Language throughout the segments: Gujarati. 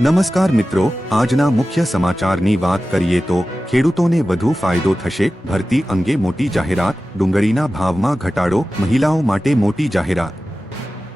નમસ્કાર મિત્રો, આજના મુખ્ય સમાચારની વાત કરીએ તો ખેડૂતોને વધુ ફાયદો થશે, ભરતી અંગે મોટી જાહેરાત, ડુંગળીના ભાવમાં ઘટાડો, મહિલાઓ માટે મોટી જાહેરાત.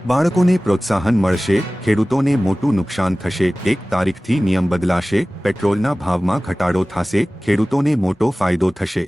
બાળકોને પ્રોત્સાહન મળશે, ખેડૂતોને મોટું નુકસાન થશે, એક તારીખથી નિયમ બદલાશે, પેટ્રોલના ભાવમાં ઘટાડો થશે, ખેડૂતોને મોટો ફાયદો થશે.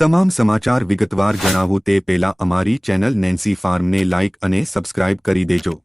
તમામ સમાચાર વિગતવાર જણાવું તે પહેલા અમારી ચેનલ નેન્સી ફાર્મને લાઇક અને સબસ્ક્રાઇબ કરી દેજો.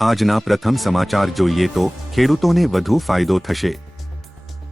આજના પ્રથમ સમાચાર જોઈએ તો ખેડૂતોને વધુ ફાયદો થશે.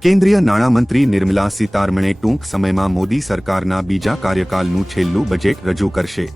કેન્દ્રીય નાણામંત્રી નિર્મલા સીતારમણે ટૂંક સમયમાં મોદી સરકારના બીજા કાર્યકાલનું છેલ્લું બજેટ રજૂ કરશે.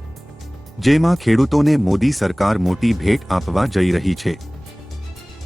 જેમાં ખેડૂતોને મોદી સરકાર મોટી ભેટ આપવા જઈ રહી છે.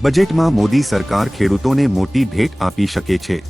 બજેટમાં મોદી સરકાર ખેડૂતોને મોટી ભેટ આપી શકે છે.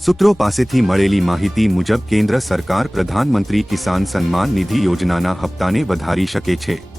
સૂત્રો પાસેથી મળેલી માહિતી મુજબ કેન્દ્ર સરકાર પ્રધાનમંત્રી કિસાન સન્માન નિધિ યોજનાના હપ્તાને વધારી શકે છે.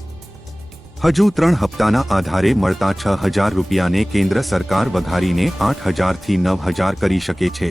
હજુ ત્રણ હપ્તાના આધારે મળતા છ હજાર રૂપિયાને કેન્દ્ર સરકાર વધારીને આઠ હજારથી નવ હજાર કરી શકે છે.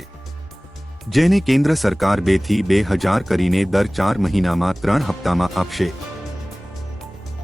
જેને કેન્દ્ર સરકાર બેથી બે હજાર કરીને દર ચાર મહિનામાં ત્રણ હપ્તામાં આપશે.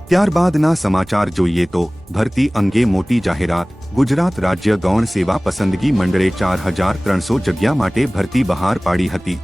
ત્યારબાદના સમાચાર જોઈએ તો, ભરતી અંગે મોટી જાહેરાત, ગુજરાત રાજ્ય ગૌણ સેવા પસંદગી મંડળે ચાર હજાર ત્રણસો જગ્યા માટે ભરતી બહાર પાડી હતી.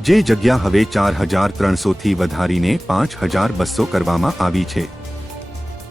જે જગ્યા હવે ચાર હજાર ત્રણસોથી વધારીને પાંચ હજાર બસો કરવામાં આવી છે.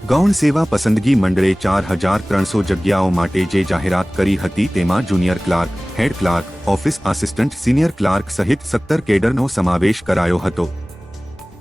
ગૌણ સેવા પસંદગી મંડળે ચાર હજાર ત્રણસો જગ્યાઓ માટે જે જાહેરાત કરી હતી તેમાં junior clerk, head clerk, office assistant, senior clerk સહિત સત્તર કેડરનો સમાવેશ કરાયો હતો.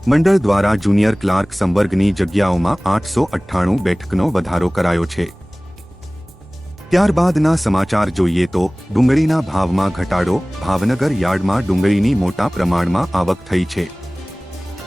મંડળ દ્વારા જુનિયર ક્લાર્ક સંવર્ગની જગ્યાઓમાં આઠસો અઠ્ઠાણું બેઠકનો વધારો કરાયો છે. ત્યારબાદના સમાચાર જોઈએ તો, ડુંગળીના ભાવમાં ઘટાડો, ભાવનગર યાર્ડમાં ડુંગળીની મોટા પ્રમાણમાં આવક થઈ છે.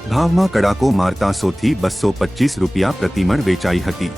ભાવમાં કડાકો મારતા સોથી બસો પચીસ રૂપિયા પ્રતિમણ વેચાઈ હતી.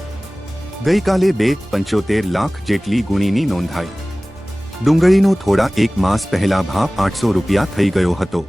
ગઈકાલે બે પંચોતેર લાખ જેટલી ગુણીની નોંધાઈ. ડુંગળીનો થોડા એક માસ પહેલા ભાવ આઠસો રૂપિયા થઈ ગયો હતો.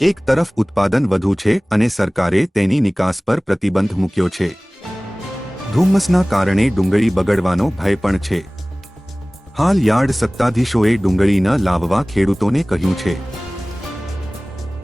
એક તરફ ઉત્પાદન વધુ છે અને સરકારે તેની નિકાસ પર પ્રતિબંધ મૂક્યો છે. ધુમ્મસના કારણે ડુંગળી બગડવાનો ભય પણ છે. હાલ યાર્ડ સત્તાધીશોએ ડુંગળી ન લાવવા ખેડૂતોને કહ્યું છે.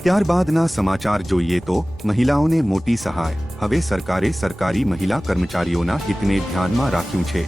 ત્યારબાદના સમાચાર જોઈએ તો મહિલાઓને મોટી સહાય. હવે સરકારે સરકારી મહિલા કર્મચારીઓના હિતને ધ્યાનમાં રાખ્યું છે.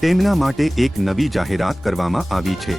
તેમના માટે એક નવી જાહેરાત કરવામાં આવી છે.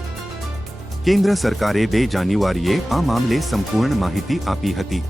કેન્દ્ર સરકારે બે જાન્યુઆરીએ આ મામલે સંપૂર્ણ માહિતી આપી હતી.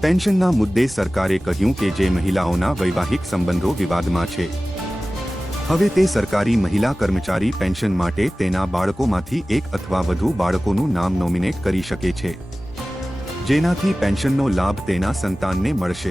પેન્શનના મુદ્દે સરકારે કહ્યું કે જે મહિલાઓના વૈવાહિક સંબંધો વિવાદમાં છે. હવે તે સરકારી મહિલા કર્મચારી પેન્શન માટે તેના બાળકોમાંથી એક અથવા વધુ બાળકોનું નામ નોમિનેટ કરી શકે છે. જેનાથી પેન્શનનો લાભ તેના સંતાનને મળશે.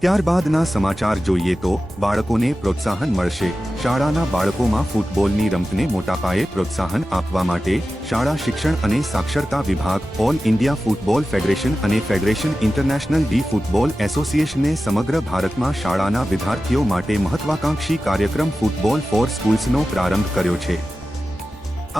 ત્યારબાદના સમાચાર જોઈએ તો, બાળકોને પ્રોત્સાહન મળશે. શાળાના બાળકોમાં ફૂટબોલની રમતને મોટા પાયે પ્રોત્સાહન આપવા માટે શાળા શિક્ષણ અને સાક્ષરતા વિભાગ, ઓલ ઇન્ડિયા ફૂટબોલ ફેડરેશન અને ફેડરેશન ઇન્ટરનેશનલ ડી ફૂટબોલ એસોસિએશને સમગ્ર ભારતમાં શાળાના વિદ્યાર્થીઓ માટે મહત્વાકાંક્ષી કાર્યક્રમ ફૂટબોલ ફોર સ્કૂલ્સનો પ્રારંભ કર્યો છે.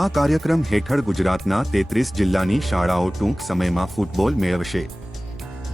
આ કાર્યક્રમ હેઠળ ગુજરાતના તેત્રીસ જિલ્લાની શાળાઓ ટૂંક સમયમાં ફૂટબોલ મેળવશે.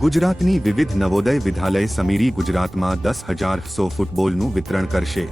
ગુજરાતની વિવિધ નવોદય વિદ્યાલય સમીરી ગુજરાતમાં દસ હજાર સો ફૂટબોલનું વિતરણ કરશે.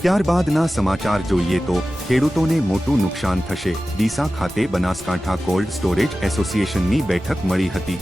ત્યારબાદના સમાચાર જોઈએ તો ખેડૂતોને મોટું નુકસાન થશે. ડીસા ખાતે બનાસકાંઠા કોલ્ડ સ્ટોરેજ એસોસિએશનની બેઠક મળી હતી.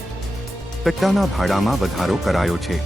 કટ્ટાના ભાડામાં વધારો કરાયો છે.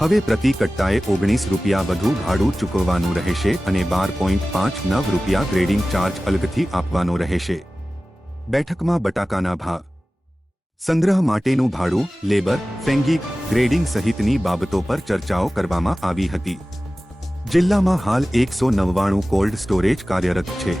હવે પ્રતિ કટ્ટાએ ઓગણીસ રૂપિયા વધુ ભાડું ચૂકવવાનું રહેશે અને બાર પોઈન્ટ પાંચ નવ રૂપિયા ગ્રેડિંગ ચાર્જ અલગથી આપવાનો રહેશે. બેઠકમાં બટાકાના ભાવ. સંગ્રહ માટેનું ભાડું, લેબર, ફેંગી, ગ્રેડિંગ સહિતની બાબતો પર ચર્ચાઓ કરવામાં આવી હતી. જિલ્લામાં હાલ એકસો નવ્વાણું કોલ્ડ સ્ટોરેજ કાર્યરત છે.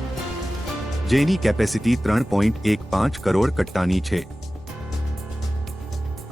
જેની કેપેસિટી ત્રણ પોઈન્ટ એક પાંચ કરોડ કટ્ટાની છે.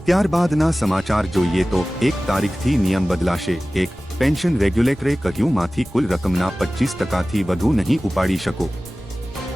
ત્યારબાદના સમાચાર જોઈએ તો એક તારીખથી નિયમ બદલાશે. એક, પેન્શન રેગ્યુલેટરે કહ્યું માંથી કુલ રકમના પચીસ ટકાથી વધુ નહીં ઉપાડી શકો.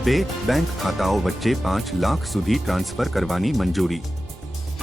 બે, બેંક ખાતાઓ વચ્ચે પાંચ લાખ સુધી ટ્રાન્સફર કરવાની મંજૂરી.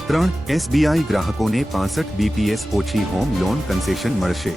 ત્રણ, એસબીઆઈ ગ્રાહકોને પાસઠ બીપીએસ ઓછી હોમ લોન કન્સેશન મળશે.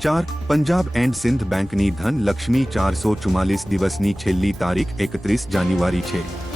ચાર, પંજાબ એન્ડ સિંધ બેંકની ધન લક્ષ્મી ચારસો ચુમ્માલીસ દિવસની છેલ્લી તારીખ એકત્રીસ જાન્યુઆરી છે.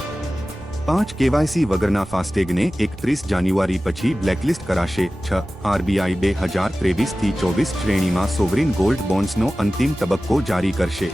પાંચ કેવાયસી વગરના ફાસ્ટેગને એકત્રીસ જાન્યુઆરી પછી બ્લેકલિસ્ટ કરાશે. છ, આરબીઆઈ બે હજાર ત્રેવીસથી ચોવીસ શ્રેણીમાં સોવરિન ગોલ્ડ બોન્ડ્સનો અંતિમ તબક્કો જારી કરશે.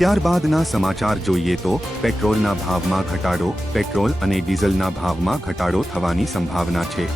ત્યારબાદના સમાચાર જોઈએ તો, પેટ્રોલના ભાવમાં ઘટાડો, પેટ્રોલ અને ડીઝલના ભાવમાં ઘટાડો થવાની સંભાવના છે.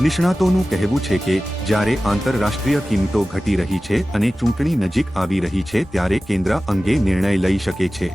નિષ્ણાતોનું કહેવું છે કે, જ્યારે આંતરરાષ્ટ્રીય કિંમતો ઘટી રહી છે અને ચૂંટણી નજીક આવી રહી છે ત્યારે કેન્દ્ર અંગે નિર્ણય લઈ શકે છે.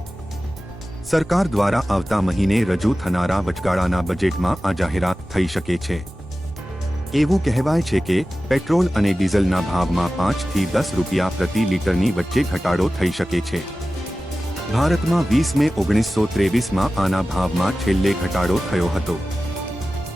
સરકાર દ્વારા આવતા મહિને રજૂ થનારા વચગાળાના બજેટમાં આ જાહેરાત થઈ શકે છે. એવું કહેવાય છે કે પેટ્રોલ અને ડીઝલના ભાવમાં પાંચથી દસ રૂપિયા પ્રતિ લીટરની વચ્ચે ઘટાડો થઈ શકે છે. ભારતમાં વીસ મે ઓગણીસો ત્રેવીસમાં આના ભાવમાં છેલ્લે ઘટાડો થયો હતો.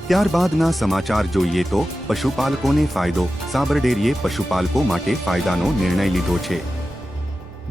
ત્યારબાદના સમાચાર જોઈએ તો પશુપાલકોને ફાયદો, સાબરડેરીએ પશુપાલકો માટે ફાયદાનો નિર્ણય લીધો છે.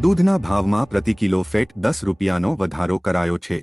દૂધના ભાવમાં પ્રતિ કિલો ફેટ દસ રૂપિયાનો વધારો કરાયો છે.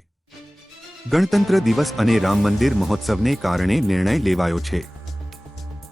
ગણતંત્ર દિવસ અને રામ મંદિર મહોત્સવને કારણે નિર્ણય લેવાયો છે.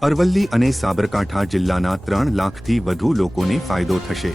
અરવલ્લી અને સાબરકાંઠા જિલ્લાના ત્રણ લાખથી વધુ લોકોને ફાયદો થશે.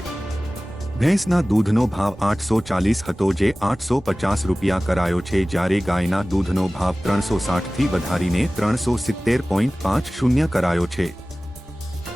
ભેંસના દૂધનો ભાવ આઠસો ચાલીસ હતો જે આઠસો પચાસ રૂપિયા કરાયો છે જ્યારે ગાયના દૂધનો ભાવ ત્રણસો સાઠથી વધારીને ત્રણસો સિત્તેર પોઈન્ટ પાંચ શૂન્ય કરાયો છે.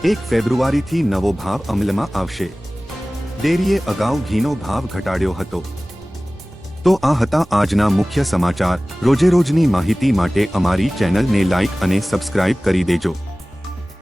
એક ફેબ્રુઆરીથી નવો ભાવ અમલમાં આવશે. ડેરીએ અગાઉ ઘીનો ભાવ ઘટાડ્યો હતો. તો આ હતા આજના મુખ્ય સમાચાર. રોજે રોજની માહિતી માટે અમારી ચેનલને લાઇક અને સબસ્ક્રાઇબ કરી દેજો.